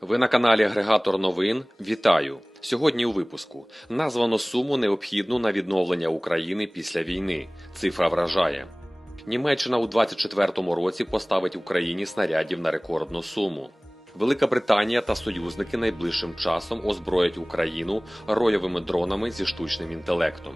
Ви на каналі Агрегатор новин. Вітаю! Сьогодні у випуску названо суму необхідну на відновлення України після війни. Цифра вражає. Німеччина у 2024 році поставить Україні снарядів на рекордну суму. Велика Британія та союзники найближчим часом озброять Україну ройовими дронами зі штучним інтелектом.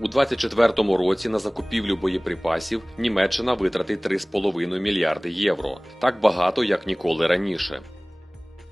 У 2024 році на закупівлю боєприпасів Німеччина витратить 3,5 мільярди євро, так багато як ніколи раніше.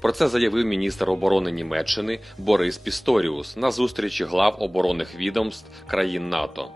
Про це заявив міністр оборони Німеччини Борис Пісторіус на зустрічі глав оборонних відомств країн НАТО.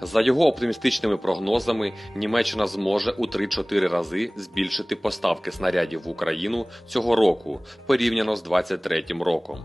За його оптимістичними прогнозами, Німеччина зможе у 3-4 рази збільшити поставки снарядів в Україну цього року порівняно з 2023 роком.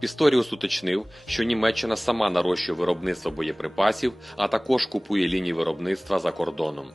Пісторіус уточнив, що Німеччина сама нарощує виробництво боєприпасів, а також купує лінії виробництва за кордоном.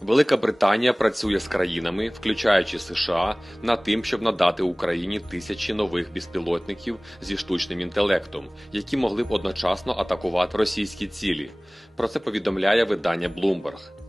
Велика Британія працює з країнами, включаючи США, над тим, щоб надати Україні тисячі нових безпілотників зі штучним інтелектом, які могли б одночасно атакувати російські цілі. Про це повідомляє видання Bloomberg.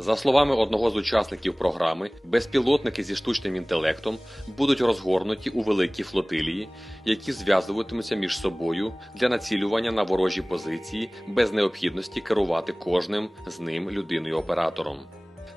За словами одного з учасників програми, безпілотники зі штучним інтелектом будуть розгорнуті у великій флотилії, які зв'язуватимуться між собою для націлювання на ворожі позиції без необхідності керувати кожним з ним людиною-оператором.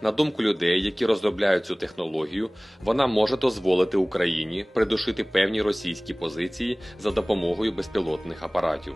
На думку людей, які розробляють цю технологію, вона може дозволити Україні придушити певні російські позиції за допомогою безпілотних апаратів.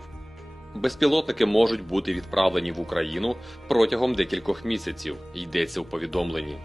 Безпілотники можуть бути відправлені в Україну протягом декількох місяців, йдеться у повідомленні.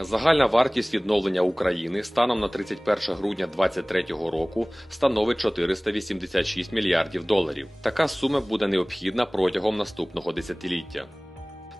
Загальна вартість відновлення України станом на 31 грудня 2023 року становить 486 мільярдів доларів. Така сума буде необхідна протягом наступного десятиліття.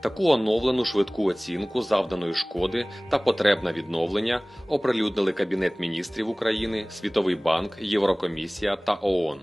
Таку оновлену швидку оцінку завданої шкоди та потреб на відновлення оприлюднили Кабінет міністрів України, Світовий банк, Єврокомісія та ООН.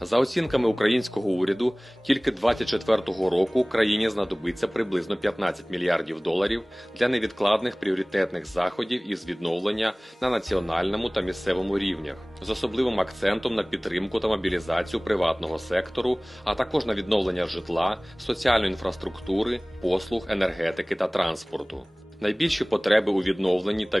За оцінками українського уряду, тільки 2024 року країні знадобиться приблизно 15 мільярдів доларів для невідкладних пріоритетних заходів із відновлення на національному та місцевому рівнях, з особливим акцентом на підтримку та мобілізацію приватного сектору, а також на відновлення житла, соціальної інфраструктури, послуг, енергетики та транспорту. Найбільші потреби у відновленні та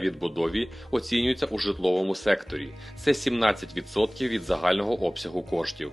відбудові оцінюються у житловому секторі. Це 17% від загального обсягу коштів.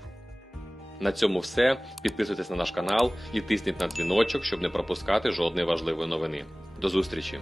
На цьому все. Підписуйтесь на наш канал і тисніть на дзвіночок, щоб не пропускати жодної важливої новини. До зустрічі!